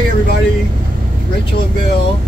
Hey everybody, it's Rachel and Bill.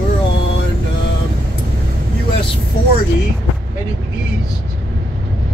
We're on um, US 40 heading east.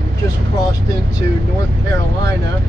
We just crossed into North Carolina.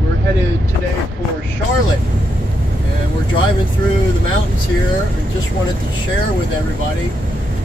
We're headed today for Charlotte. And we're driving through the mountains here and just wanted to share with everybody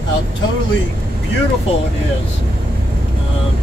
how totally beautiful it is. Um,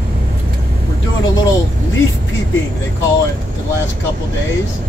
we're doing a little leaf peeping, they call it, the last couple days.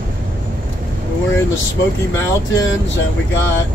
We're in the Smoky Mountains and we got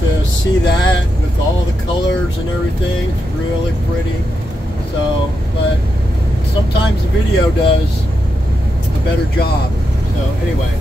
to see that with all the colors and everything. It's really pretty. So, but sometimes the video does a better job. So anyway,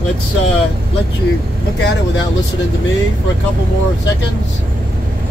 let's uh, let you look at it without listening to me for a couple more seconds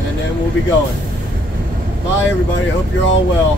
and then we'll be going. Bye everybody, hope you're all well.